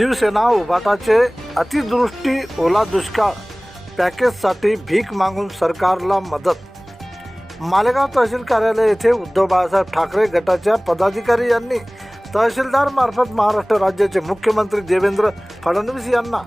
शिवसेना उभाटाचे अतिदृष्टी ओला दुष्काळ. पॅकेजसाठी भीक मागून सरकारला मदत. मालेगाव तहसील कार्यालय येथे उद्धव बाळासाहेब ठाकरे गटाच्या पदाधिकारी यांनी तहसीलदारमार्फत महाराष्ट्र राज्याचे मुख्यमंत्री देवेंद्र फडणवीस यांना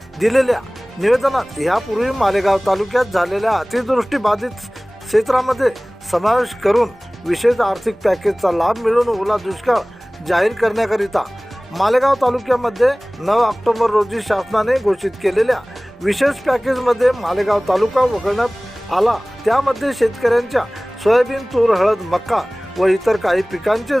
दिलेल्या निवेदनात यापूर्वी मालेगाव तालुक्यात झालेल्या अतिदृष्टी बाधित क्षेत्रामध्ये समावेश करून विशेष आर्थिक पॅकेजचा लाभ मिळून ओला दुष्काळ जाहीर करण्याकरिता मालेगाव तालुक्यामध्ये नऊ ऑक्टोबर रोजी शासनाने घोषित केलेल्या विशेष पॅकेजमध्ये मालेगाव तालुका वगळण्यात आला. त्यामध्ये शेतकऱ्यांच्या सोयाबीन तूर हळद मका व इतर काही पिकांचे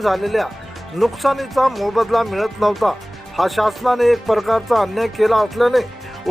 झालेल्या नुकसानीचा मोबदला मिळत नव्हता. हा शासनाने एक प्रकारचा अन्याय केला असल्याने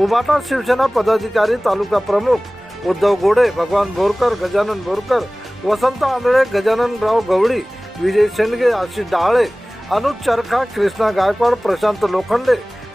उबाटा शिवसेना पदाधिकारी तालुका प्रमुख उद्धव गोडे भगवान बोरकर गजानन बोरकर वसंत आंधळे गजाननराव गवळी विजय शेंडगे आशिष डहाळे अनुज चरखा कृष्णा गायकवाड प्रशांत लोखंडे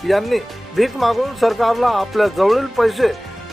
यांनी भीक मागून सरकारला आपल्या जवळील पैसे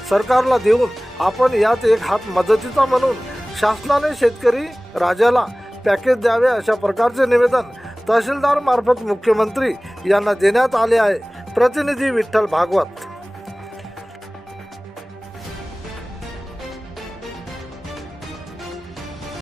सरकारला देऊन आपण यात एक हात मदतीचा म्हणून शासनाने शेतकरी राजाला पॅकेज द्यावे अशा प्रकारचे निवेदन तहसीलदार मार्फत मुख्यमंत्री यांना देण्यात आले आहे. प्रतिनिधी विठ्ठल भागवत.